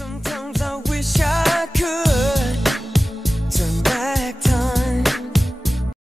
Sometimes I wish I.